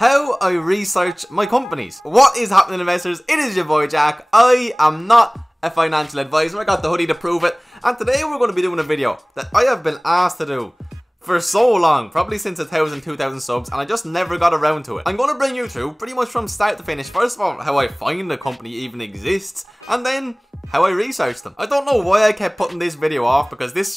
How I research my companies. What is happening investors? It is your boy Jack. I am not a financial advisor. I got the hoodie to prove it. And today we're going to be doing a video that I have been asked to do for so long, probably since 1000, 2000 subs, and I just never got around to it. I'm going to bring you through pretty much from start to finish. First of all, how I find a company even exists, and then how I researched them. I don't know why I kept putting this video off because this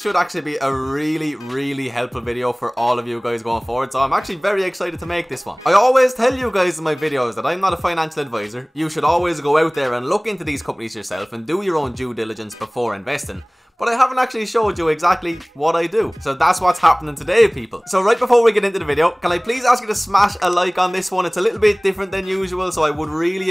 should actually be a really, really helpful video for all of you guys going forward. So I'm actually very excited to make this one. I always tell you guys in my videos that I'm not a financial advisor. You should always go out there and look into these companies yourself and do your own due diligence before investing but I haven't actually showed you exactly what I do. So that's what's happening today, people. So right before we get into the video, can I please ask you to smash a like on this one? It's a little bit different than usual, so I would really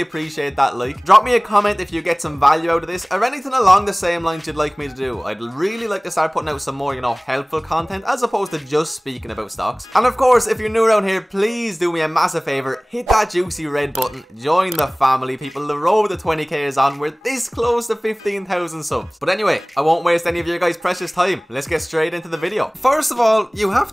appreciate that like. Drop me a comment if you get some value out of this, or anything along the same lines you'd like me to do. I'd really like to start putting out some more, you know, helpful content, as opposed to just speaking about stocks. And of course, if you're new around here, please do me a massive favor, hit that juicy red button, join the family, people. The road to 20k is on. We're this close to 15,000 subs. But anyway, I won't wait waste any of your guys' precious time. Let's get straight into the video. First of all, you have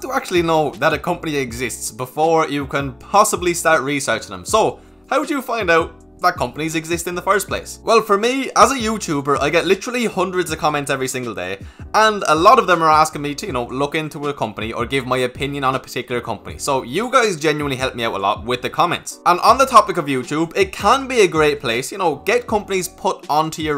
to actually know that a company exists before you can possibly start researching them. So, how would you find out that companies exist in the first place? Well, for me, as a YouTuber, I get literally hundreds of comments every single day, and a lot of them are asking me to, you know, look into a company or give my opinion on a particular company. So you guys genuinely help me out a lot with the comments. And on the topic of YouTube, it can be a great place, you know, get companies put onto your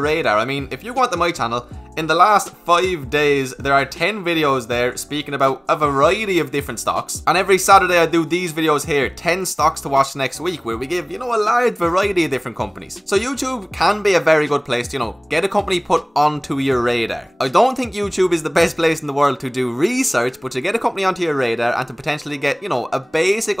radar. I mean, if you go onto my channel, in the last 5 days, there are 10 videos there speaking about a variety of different stocks. And every Saturday I do these videos here, 10 stocks to watch next week, where we give, you know, a large variety of different companies. So YouTube can be a very good place to, you know, get a company put onto your radar. I don't think YouTube is the best place in the world to do research, but to get a company onto your radar and to potentially get, you know, a basic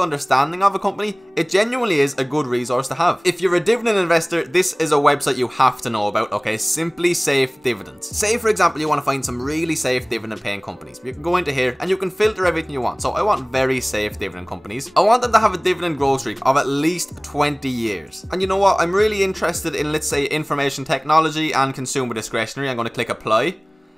understanding of a company, it genuinely is a good resource to have. If you're a dividend investor, this is a website you have to know about, okay? Simply Safe Dividends. Say, for example, you want to find some really safe dividend paying companies. You can go into here and you can filter everything you want. So I want very safe dividend companies. I want them to have a dividend growth streak of at least 20 years. And you know what? I'm really interested in, let's say, information technology and consumer discretionary. I'm going to click apply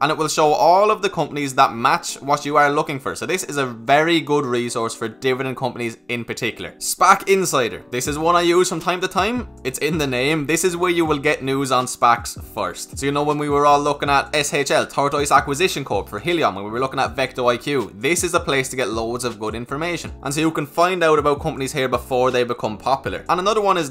and it will show all of the companies that match what you are looking for. So this is a very good resource for dividend companies in particular. SPAC Insider. This is one I use from time to time. It's in the name. This is where you will get news on SPACs first. So you know when we were all looking at SHL, Tortoise Acquisition Corp for Hyliion, when we were looking at VectoIQ, this is a place to get loads of good information. And so you can find out about companies here before they become popular. And another one is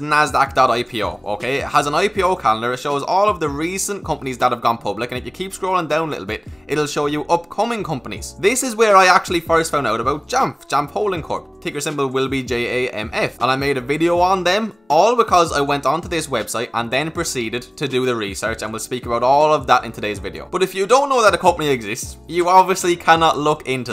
NASDAQ.IPO, okay? It has an IPO calendar. It shows all of the recent companies that have gone public. And if you keep scrolling down down a little bit, it'll show you upcoming companies. This is where I actually first found out about Jamf, Jamf Holding Corp. Ticker symbol will be JAMF. And I made a video on them, all because I went onto this website and then proceeded to do the research and we'll speak about all of that in today's video. But if you don't know that a company exists, you obviously cannot look into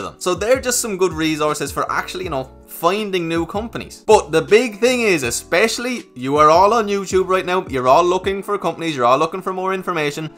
them. So they're just some good resources for actually, you know, finding new companies. But the big thing is, especially you are all on YouTube right now, you're all looking for companies, you're all looking for more information.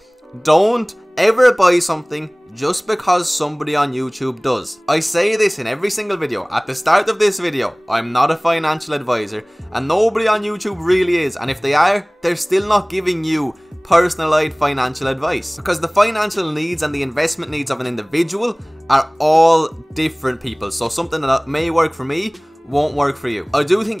Don't ever buy something just because somebody on YouTube does. I say this in every single video. At the start of this video, I'm not a financial advisor and nobody on YouTube really is. And if they are, they're still not giving you personalized financial advice because the financial needs and the investment needs of an individual are all different people. So something that may work for me won't work for you. I do think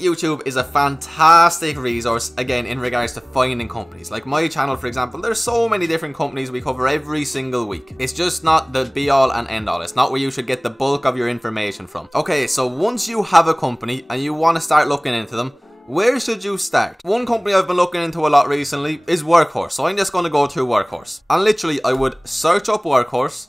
YouTube is a fantastic resource, again, in regards to finding companies. Like my channel, for example, there's so many different companies we cover every single week. It's just not the be all and end all. It's not where you should get the bulk of your information from. Okay, so once you have a company and you want to start looking into them, where should you start? One company I've been looking into a lot recently is Workhorse. So I'm just going to go through Workhorse. And literally, I would search up Workhorse.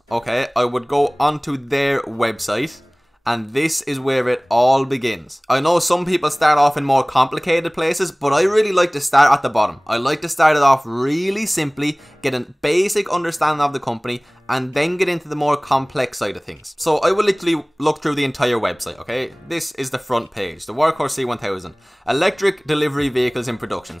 Okay, I would go onto their website and this is where it all begins. I know some people start off in more complicated places, but I really like to start at the bottom. I like to start it off really simply, get a basic understanding of the company, and then get into the more complex side of things. So I will literally look through the entire website, okay? This is the front page, the Workhorse C1000. Electric delivery vehicles in production.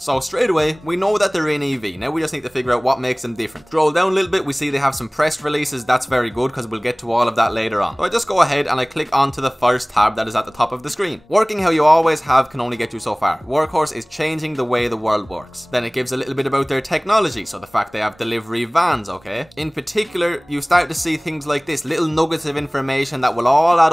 So straight away, we know that they're in EV. Now we just need to figure out what makes them different. Scroll down a little bit, we see they have some press releases. That's very good because we'll get to all of that later on. So I just go ahead and I click onto the first tab that is at the top of the screen. Working how you always have can only get you so far. Workhorse is changing the way the world works. Then it gives a little bit about their technology. So the fact they have delivery vans, okay? In particular, you start to see things like this, little nuggets of information that will all add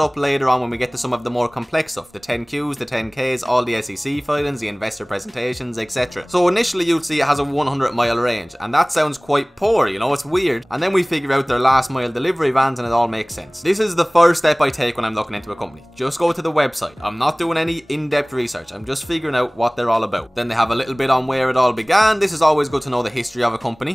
up later on when we get to some of the more complex stuff. The 10Qs, the 10Ks, all the SEC filings, the investor presentations, etc. So initially you'd see it has a 100 mile range, and that sounds quite poor, you know, it's weird. And then we figure out their last mile delivery vans and it all makes sense. This is the first step I take when I'm looking into a company. Just go to the website. I'm not doing any in-depth research, I'm just figuring out what they're all about. Then they have a little bit on where it all began, this is always good to know the history of a company.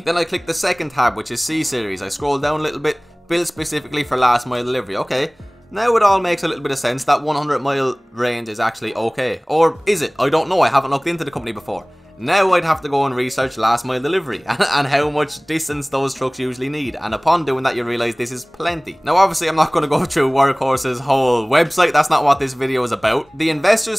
Then I click the second tab, which is C-Series. I scroll down a little bit, built specifically for last mile delivery. Okay, now it all makes a little bit of sense. That 100 mile range is actually okay. Or is it? I don't know. I haven't looked into the company before. Now I'd have to go and research last mile delivery and, how much distance those trucks usually need and upon doing that you realise this is plenty. Now obviously I'm not going to go through Workhorse's whole website, that's not what this video is about. The investors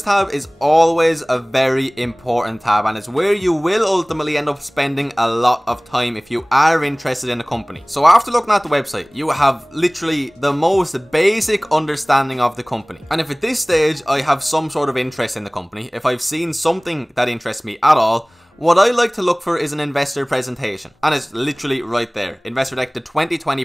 tab is always a very important tab and it's where you will ultimately end up spending a lot of time if you are interested in a company. So after looking at the website you have literally the most basic understanding of the company and if at this stage I have some sort of interest in the company, if I've seen something that interests me at all what I like to look for is an investor presentation. And it's literally right there. Investor Deck, the 2020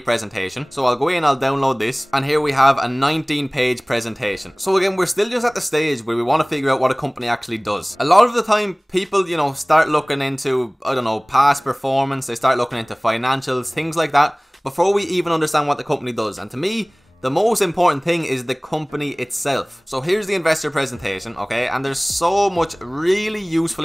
presentation. So I'll go in, I'll download this. And here we have a 19 page presentation. So again, we're still just at the stage where we want to figure out what a company actually does. A lot of the time, people, you know, start looking into, I don't know, past performance. They start looking into financials, things like that. Before we even understand what the company does. And to me, the most important thing is the company itself. So here's the investor presentation, okay? And there's so much really useful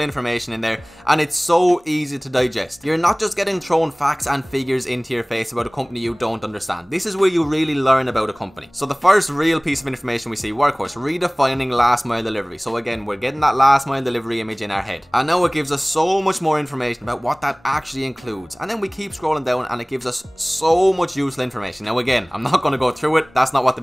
information in there and it's so easy to digest. You're not just getting thrown facts and figures into your face about a company you don't understand. This is where you really learn about a company. So the first real piece of information we see, Workhorse, redefining last mile delivery. So again, we're getting that last mile delivery image in our head. And now it gives us so much more information about what that actually includes. And then we keep scrolling down and it gives us so much useful information. Now again, I'm not going to go through it that's not what the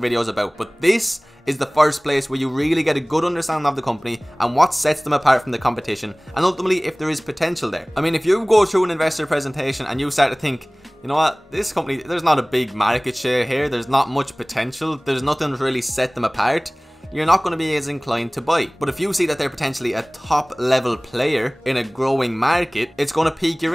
video is about. But this is the first place where you really get a good understanding of the company and what sets them apart from the competition and ultimately if there is potential there. I mean, if you go through an investor presentation and you start to think, you know what, this company, there's not a big market share here, there's not much potential, there's nothing to really set them apart, you're not going to be as inclined to buy. But if you see that they're potentially a top level player in a growing market, it's going to pique your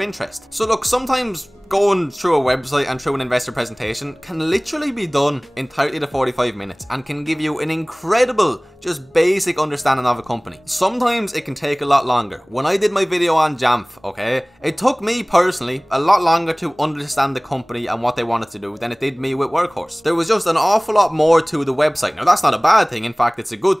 interest. So look, sometimes going through a website and through an investor presentation can literally be done in 30 to 45 minutes and can give you an incredible just basic understanding of a company. Sometimes it can take a lot longer. When I did my video on Jamf, okay, it took me personally a lot longer to understand the company and what they wanted to do than it did me with Workhorse. There was just an awful lot more to the website. Now that's not a bad thing, in fact it's a good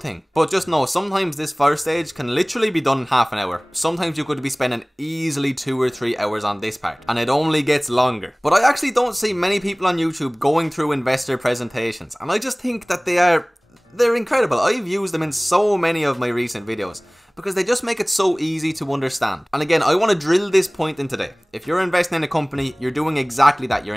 thing. But just know, sometimes this first stage can literally be done in half an hour. Sometimes you could be spending easily two or three hours on this part. And it only gets longer. But I actually don't see many people on YouTube going through investor presentations. And I just think that they are they're incredible. I've used them in so many of my recent videos because they just make it so easy to understand. And again, I want to drill this point in today. If you're investing in a company, you're doing exactly that. You're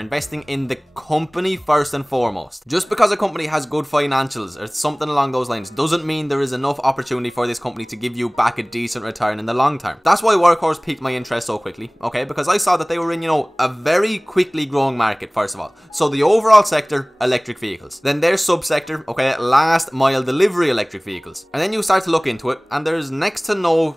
investing in the company first and foremost. Just because a company has good financials or something along those lines doesn't mean there is enough opportunity for this company to give you back a decent return in the long term. That's why Workhorse piqued my interest so quickly, okay? Because I saw that they were in, you know, a very quickly growing market, first of all. So the overall sector, electric vehicles. Then their subsector, okay, last mile delivery electric vehicles. And then you start to look into it and there's next to no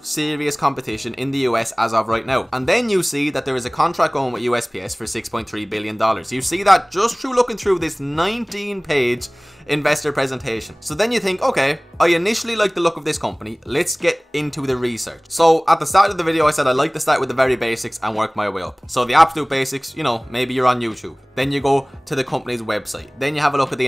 serious competition in the US as of right now. And then you see that there is a contract going with USPS for $6.3 billion. You see that just through looking through this 19 page investor presentation. So then you think, okay, I initially like the look of this company. Let's get into the research. So at the start of the video, I said I like to start with the very basics and work my way up. So the absolute basics, you know, maybe you're on YouTube. Then you go to the company's website. Then you have a look at the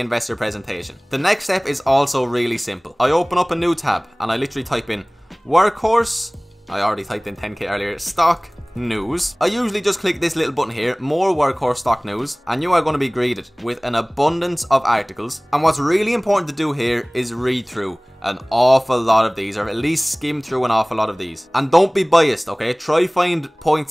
investor presentation. The next step is also really simple. I open up a new tab and I literally type in workhorse. I already typed in 10k earlier. Stock news. I usually just click this little button here, more workhorse stock news, and you are going to be greeted with an abundance of articles. And what's really important to do here is read through an awful lot of these, or at least skim through an awful lot of these. And don't be biased, okay? Try find points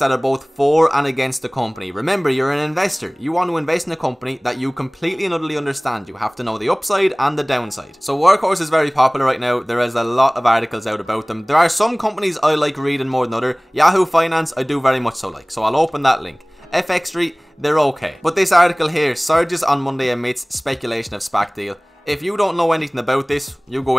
that are both for and against the company. Remember, you're an investor. You want to invest in a company that you completely and utterly understand. You have to know the upside and the downside. So Workhorse is very popular right now. There is a lot of articles out about them. There are some companies I like reading more than other. Yahoo Finance, I do very much so like. So I'll open that link. FX Street, they're okay. But this article here surges on Monday amidst speculation of SPAC deal. If you don't know anything about this, you go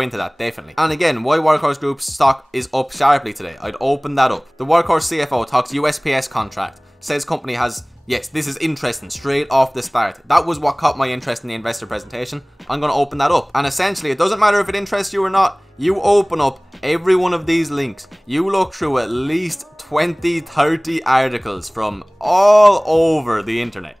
into that, definitely. And again, why Workhorse Group's stock is up sharply today. I'd open that up. The Workhorse CFO talks USPS contract. Says company has Yes, this is interesting straight off the start. That was what caught my interest in the investor presentation. I'm going to open that up. And essentially, it doesn't matter if it interests you or not. You open up every one of these links. You look through at least 20, 30 articles from all over the internet.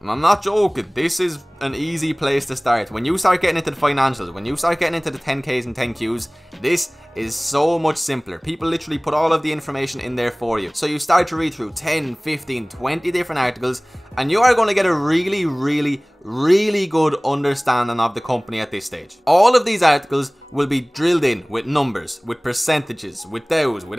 And I'm not joking, this is an easy place to start. When you start getting into the financials, when you start getting into the 10Ks and 10Qs, this is so much simpler. People literally put all of the information in there for you. So you start to read through 10, 15, 20 different articles, and you are going to get a really, really, really good understanding of the company at this stage. All of these articles will be drilled in with numbers, with percentages, with Dows, with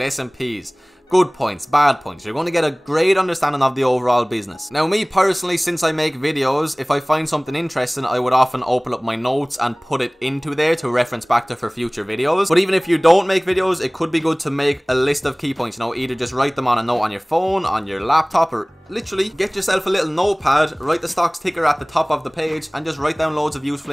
S&Ps, good points, bad points. You're going to get a great understanding of the overall business. Now me personally, since I make videos, if I find something interesting, I would often open up my notes and put it into there to reference back to for future videos. But even if you don't make videos, it could be good to make a list of key points, you know, either just write them on a note on your phone, on your laptop, or literally get yourself a little notepad, write the stocks ticker at the top of the page, and just write down loads of useful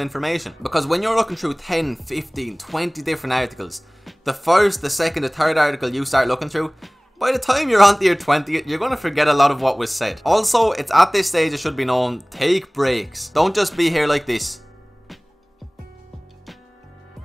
information. Because when you're looking through 10, 15, 20 different articles, the first, the second, the third article you start looking through, by the time you're on to your 20th, you're going to forget a lot of what was said. Also, it's at this stage it should be known, take breaks. Don't just be here like this.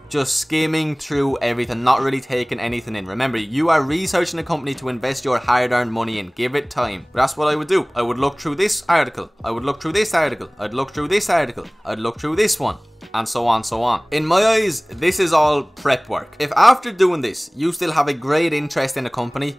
Just skimming through everything, not really taking anything in. Remember, you are researching a company to invest your hard-earned money in. Give it time. But that's what I would do. I would look through this article. I would look through this article. I'd look through this article. I'd look through this one and so on so on. In my eyes, this is all prep work. If after doing this, you still have a great interest in a company,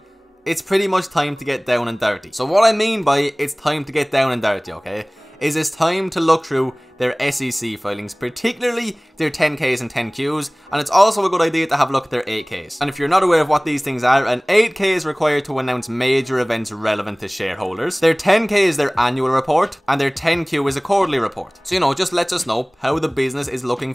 it's pretty much time to get down and dirty. So what I mean by it's time to get down and dirty, okay, is it's time to look through their SEC filings, particularly their 10Ks and 10Qs, and it's also a good idea to have a look at their 8Ks. And if you're not aware of what these things are, an 8K is required to announce major events relevant to shareholders. Their 10K is their annual report, and their 10Q is a quarterly report. So, you know, just lets us know how the business is looking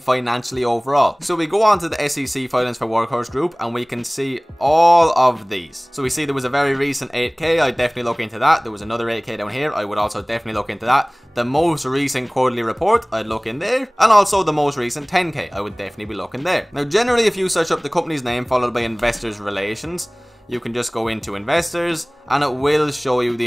financially overall. So we go on to the SEC filings for Workhorse Group, and we can see all of these. So we see there was a very recent 8K, I'd definitely look into that. There was another 8K down here, I would also definitely look into that. The most recent quarterly report, I'd look in there. And also the most recent 10k, I would definitely be looking there. Now generally if you search up the company's name followed by investors relations, you can just go into investors and it will show you the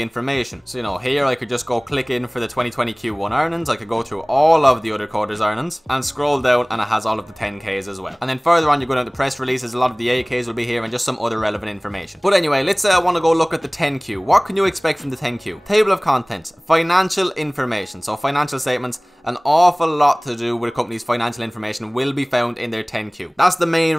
information. So, you know, here I could just go click in for the 2020 Q1 earnings. I could go through all of the other quarters earnings and scroll down and it has all of the 10Ks as well. And then further on, you go down to the press releases. A lot of the 8Ks will be here and just some other relevant information. But anyway, let's say uh, I want to go look at the 10Q. What can you expect from the 10Q? Table of contents, financial information. So financial statements, an awful lot to do with a company's financial information will be found in their 10Q. That's the main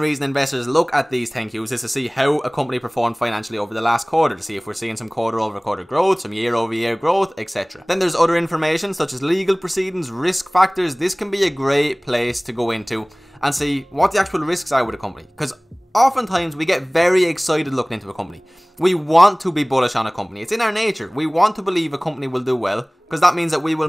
reason investors look at these 10Qs is to see how a company performed financially over the last quarter, to see if we're seeing some quarter over quarter growth, some year over year growth, etc. Then there's other information such as legal proceedings, risk factors. This can be a great place to go into and see what the actual risks are with a company. Because oftentimes we get very excited looking into a company. We want to be bullish on a company. It's in our nature. We want to believe a company will do well because that means that we will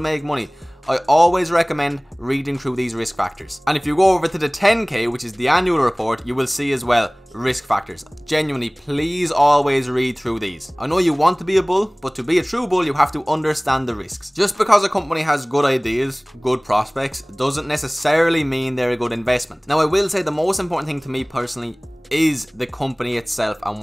make money. I always recommend reading through these risk factors. And if you go over to the 10K, which is the annual report, you will see as well risk factors. Genuinely, please always read through these. I know you want to be a bull, but to be a true bull, you have to understand the risks. Just because a company has good ideas, good prospects, doesn't necessarily mean they're a good investment. Now, I will say the most important thing to me personally is the company itself and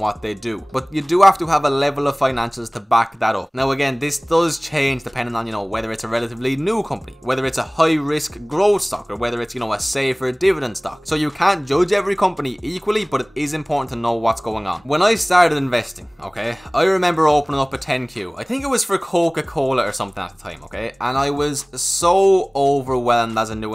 what they do. But you do have to have a level of financials to back that up. Now again, this does change depending on, you know, whether it's a relatively new company, whether it's a high risk growth stock, or whether it's, you know, a safer dividend stock. So you can't judge every company equally, but it is important to know what's going on. When I started investing, okay, I remember opening up a 10Q. I think it was for Coca-Cola or something at the time, okay? And I was so overwhelmed as a new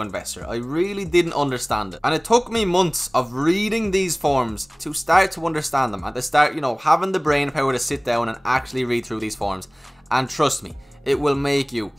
investor. I really didn't understand it. And it took me months of reading these forms forms to start to understand them and to start, you know, having the brain power to sit down and actually read through these forms. And trust me, it will make you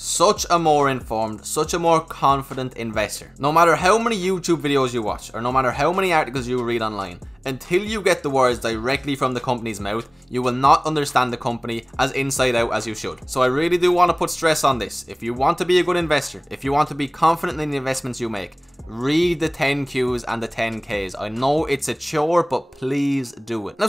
such a more informed, such a more confident investor. No matter how many YouTube videos you watch, or no matter how many articles you read online, until you get the words directly from the company's mouth, you will not understand the company as inside out as you should. So I really do want to put stress on this. If you want to be a good investor, if you want to be confident in the investments you make, read the 10Qs and the 10Ks. I know it's a chore, but please do it. Now,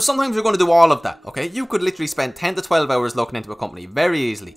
sometimes you're going to do all of that, okay? You could literally spend 10 to 12 hours looking into a company very easily.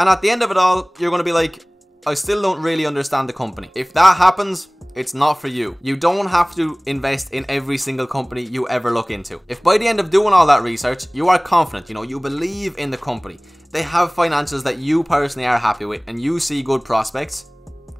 And at the end of it all, you're going to be like, I still don't really understand the company. If that happens, it's not for you. You don't have to invest in every single company you ever look into. If by the end of doing all that research, you are confident, you know, you believe in the company, they have financials that you personally are happy with, and you see good prospects,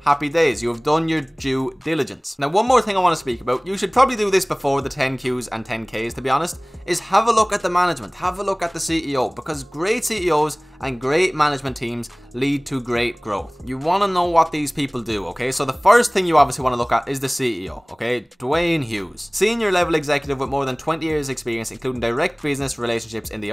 Happy days, you have done your due diligence. Now, one more thing I want to speak about, you should probably do this before the 10Qs and 10Ks, to be honest, is have a look at the management, have a look at the CEO, because great CEOs and great management teams lead to great growth. You want to know what these people do, okay? So the first thing you obviously want to look at is the CEO, okay? Duane Hughes, senior level executive with more than 20 years experience, including direct business relationships in the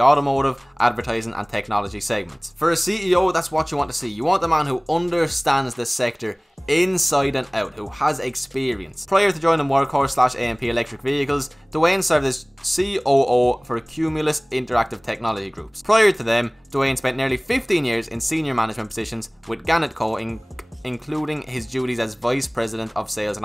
automotive, advertising, and technology segments. For a CEO, that's what you want to see. You want the man who understands the sector inside and out, who has experience. Prior to joining Workhorse slash AMP Electric Vehicles, Duane served as COO for Cumulus Interactive Technology Groups. Prior to them, Duane spent nearly 15 years in senior management positions with Gannett Co. Inc including his duties as Vice President of Sales and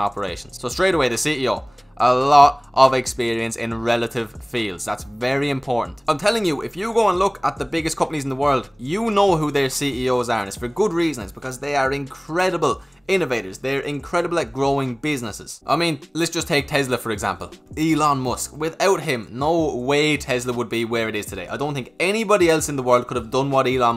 Operations. So straight away, the CEO, a lot of experience in relative fields. That's very important. I'm telling you, if you go and look at the biggest companies in the world, you know who their CEOs are, and it's for good reasons, because they are incredible innovators. They're incredible at growing businesses. I mean, let's just take Tesla for example. Elon Musk. Without him, no way Tesla would be where it is today. I don't think anybody else in the world could have done what Elon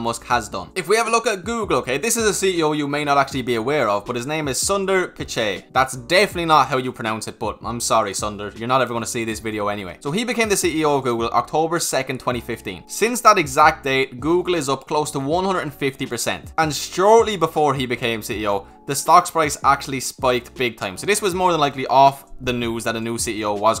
Musk has done. If we have a look at Google, okay, this is a CEO you may not actually be aware of, but his name is Sundar Pichai. That's definitely not how you pronounce it, but I'm sorry, Sundar. You're not ever going to see this video anyway. So he became the CEO of Google October 2nd, 2015. Since that exact date, Google is up close to 150%. And shortly before he became CEO, the stock's price actually spiked big time. So this was more than likely off the news that a new CEO was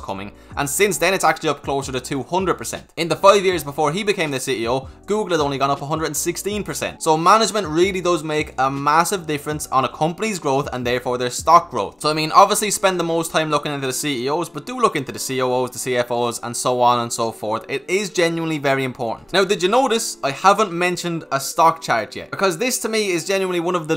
coming, and since then it's actually up closer to 200%. In the five years before he became the CEO, Google had only gone up 116%. So management really does make a massive difference on a company's growth and therefore their stock growth. So I mean, obviously spend the most time looking into the CEOs, but do look into the COOs, the CFOs, and so on and so forth. It is genuinely very important. Now, did you notice I haven't mentioned a stock chart yet? Because this to me is genuinely one of the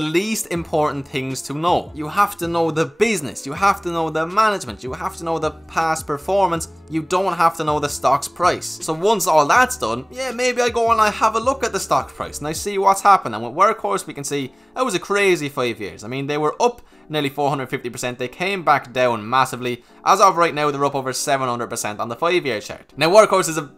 least important things to know. You have to know the business, you have to know the management, management. You have to know the past performance. You don't have to know the stock's price. So once all that's done, yeah, maybe I go and I have a look at the stock price and I see what's happened. And with Workhorse, we can see that was a crazy five years. I mean, they were up nearly 450%. They came back down massively. As of right now, they're up over 700% on the five-year chart. Now, Workhorse is a,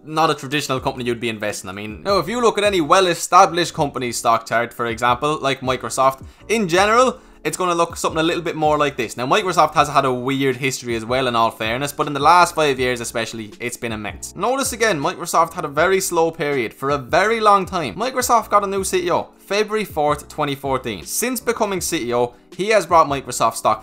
not a traditional company you'd be investing. I mean, now if you look at any well-established company's stock chart, for example, like Microsoft, in general, it's going to look something a little bit more like this. Now, Microsoft has had a weird history as well, in all fairness, but in the last five years especially, it's been immense. Notice again, Microsoft had a very slow period for a very long time. Microsoft got a new CEO, February 4th, 2014. Since becoming CEO, he has brought Microsoft stock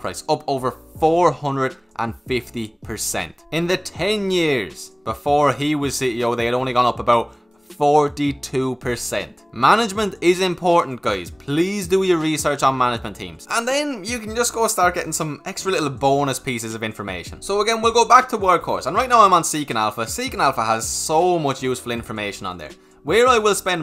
price up over 450%. In the 10 years before he was CEO, they had only gone up about 42%. Management is important, guys. Please do your research on management teams. And then you can just go start getting some extra little bonus pieces of information. So again, we'll go back to Workhorse. And right now I'm on Seeking Alpha. Seeking Alpha has so much useful information on there. Where I will spend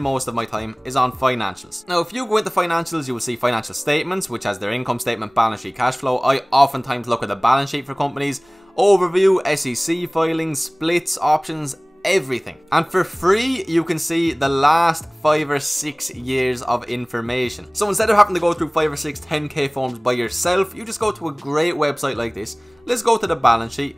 most of my time is on financials. Now, if you go into financials, you will see financial statements, which has their income statement, balance sheet, cash flow. I oftentimes look at the balance sheet for companies, overview, SEC filings, splits, options, everything. And for free, you can see the last five or six years of information. So instead of having to go through five or six 10k forms by yourself, you just go to a great website like this. Let's go to the balance sheet,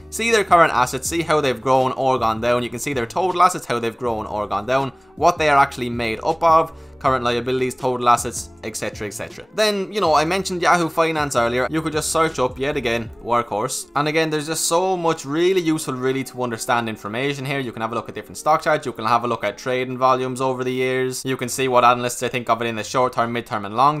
see their current assets, see how they've grown or gone down. You can see their total assets, how they've grown or gone down, what they are actually made up of, current liabilities, total assets, etc, etc. Then, you know, I mentioned Yahoo Finance earlier. You could just search up, yet again, Workhorse. And again, there's just so much really useful really to understand information here. You can have a look at different stock charts. You can have a look at trading volumes over the years. You can see what analysts they think of it in the short term, mid term, and long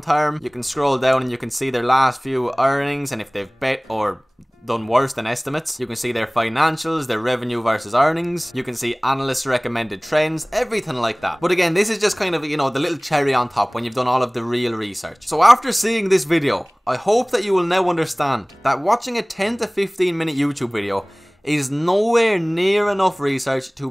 term. You can scroll down and you can see their last few earnings and if they've bet or done worse than estimates. You can see their financials, their revenue versus earnings. You can see analysts recommended trends, everything like that. But again, this is just kind of, you know, the little cherry on top when you've done all of the real research. So after seeing this video, I hope that you will now understand that watching a 10 to 15 minute YouTube video is nowhere near enough research to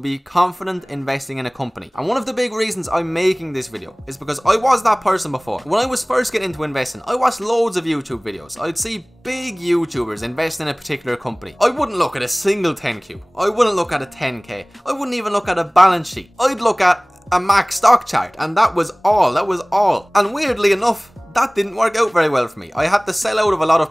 be confident investing in a company. And one of the big reasons I'm making this video is because I was that person before. When I was first getting into investing, I watched loads of YouTube videos. I'd see big YouTubers invest in a particular company. I wouldn't look at a single 10Q. I wouldn't look at a 10K. I wouldn't even look at a balance sheet. I'd look at a max stock chart and that was all that was all and weirdly enough that didn't work out very well for me. I had to sell out of a lot of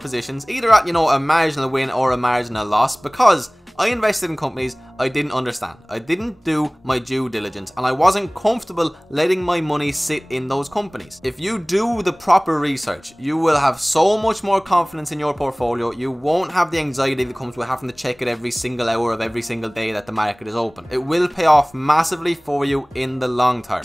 positions, either at, you know, a marginal win or a marginal loss, because I invested in companies I didn't understand. I didn't do my due diligence and I wasn't comfortable letting my money sit in those companies. If you do the proper research, you will have so much more confidence in your portfolio. You won't have the anxiety that comes with having to check it every single hour of every single day that the market is open. It will pay off massively for you in the long term.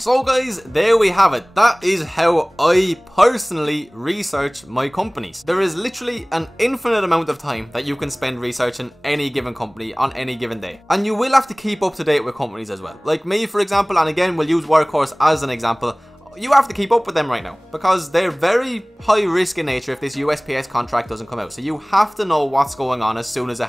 So guys, there we have it. That is how I personally research my companies. There is literally an infinite amount of time that you can spend researching any given company on any given day. And you will have to keep up to date with companies as well. Like me, for example, and again, we'll use Workhorse as an example you have to keep up with them right now because they're very high risk in nature if this USPS contract doesn't come out. So you have to know what's going on as soon as it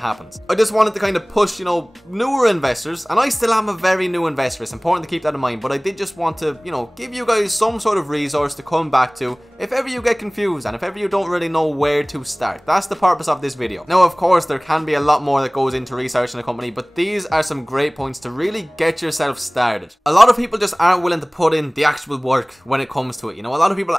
happens. I just wanted to kind of push, you know, newer investors, and I still am a very new investor. It's important to keep that in mind, but I did just want to, you know, give you guys some sort of resource to come back to if ever you get confused and if ever you don't really know where to start. That's the purpose of this video. Now, of course, there can be a lot more that goes into researching a company, but these are some great points to really get yourself started. A lot of people just aren't willing to put in the actual work when it comes to it. You know, a lot of people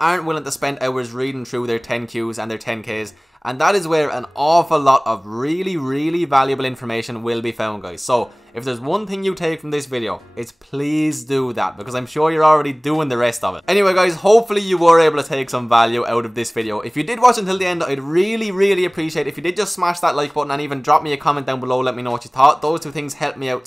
aren't willing to spend hours reading through their 10Qs and their 10Ks and that is where an awful lot of really, really valuable information will be found, guys. So, if there's one thing you take from this video, it's please do that, because I'm sure you're already doing the rest of it. Anyway, guys, hopefully you were able to take some value out of this video. If you did watch until the end, I'd really, really appreciate if you did just smash that like button and even drop me a comment down below, let me know what you thought. Those two things help me out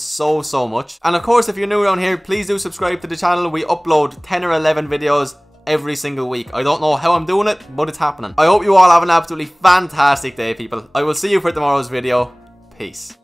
so, so much. And of course, if you're new around here, please do subscribe to the channel. We upload 10 or 11 videos every single week. I don't know how I'm doing it, but it's happening. I hope you all have an absolutely fantastic day, people. I will see you for tomorrow's video. Peace.